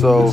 So,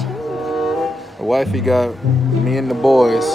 the wifey got me and the boys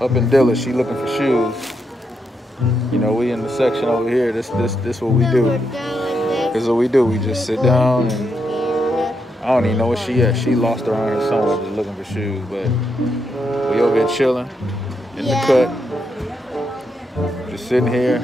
up in Dillard. She looking for shoes. You know, we in the section over here. This, this, this what we do. This is what we do. We just sit down and I don't even know where she at. She lost around here somewhere just looking for shoes. But we over here chilling in the cut. Just sitting here.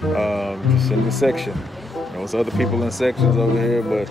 Um, just in the section. There's other people in sections over here, but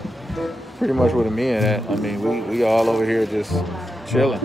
pretty much where the men at. I mean, we, we all over here just chilling.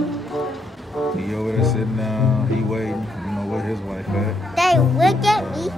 He over there sitting down, he waiting, you know, where his wife at. They look at me.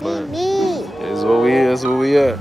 But Me. This is where we is, where we at.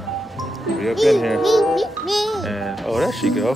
We up in here. Me, me, me. And, oh, there she go.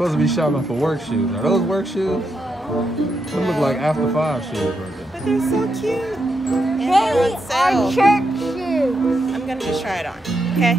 Supposed to be shopping for work shoes. Are those work shoes? They look like after five shoes right there. But they're so cute. And They they're on are church shoes. I'm gonna just try it on. Okay?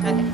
Okay.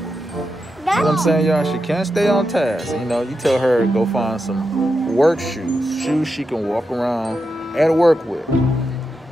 That's what I'm saying, y'all. She can't stay on task. You know, you tell her go find some work shoes, shoes she can walk around at work with.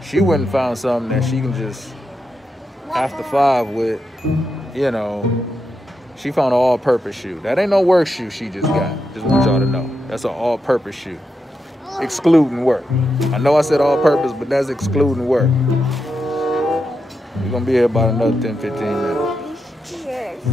She wouldn't find something that she can just after five with. You know, she found an all-purpose shoe. That ain't no work shoe she just got. Just want y'all to know. That's an all-purpose shoe, excluding work. I know I said all-purpose, but that's excluding work. We're gonna be here about another 10, 15 minutes. Cheers.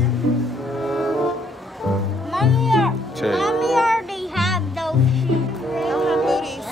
Mommy, Cheers. mommy already have those shoes. Don't have booties.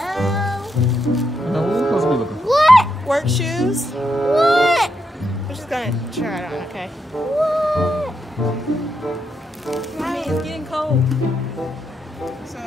You know, what we supposed to be looking for? What? Work shoes. What? We're just gonna try it on, okay? What? Mommy, it's getting cold. So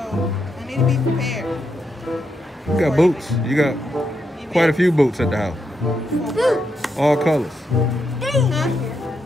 I need to be prepared. You got boots. You got quite a few boots at the house. Boots. All colors. These.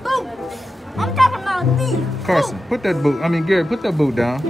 Boots. I'm talking about these. Carson, put that boot. I mean, Gary, put that boot down.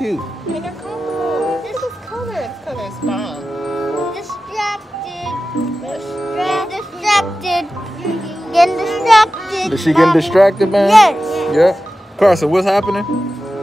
You. Getting distracted. Is she getting distracted, man? Yes. Yeah. Carson, what's happening?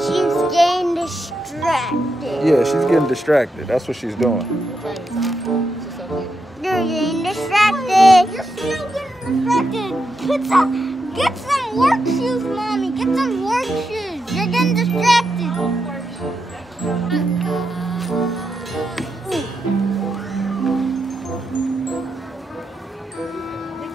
She's getting distracted. Yeah, she's getting distracted. That's what she's doing. Try these on. This is so cute. You're getting distracted. You're still getting distracted. Get some, get some work shoes, mommy.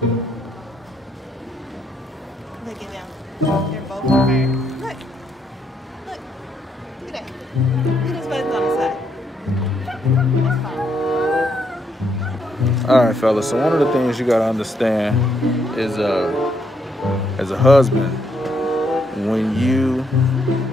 Look at them. They're both on. Look. Look. Look at that. Look at on the side. All right, fellas. So one of the things you gotta understand is, uh, as a husband, when you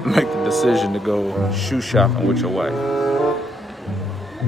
make the decision to go shoe shopping with your wife,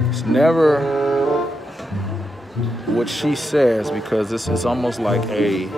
it's never what she says because this is almost like a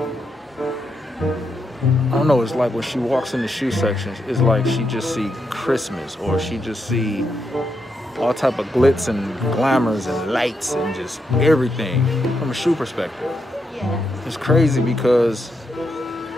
I don't know, it's like when she walks in the shoe section, it's like she just see Christmas or she just see all type of glitz and glamours and lights and just everything from a shoe perspective. Yeah. It's crazy because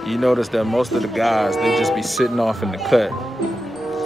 you notice that most of the guys they just be sitting off in the cut,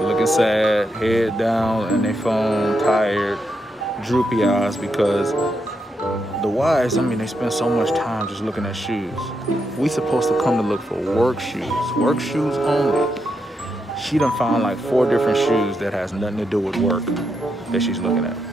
looking sad, head down and they phone, tired, droopy eyes because the wise, I mean, they spend so much time just looking at shoes. We supposed to come to look for work shoes, work shoes only. She done found like four different shoes that has nothing to do with work that she's looking at.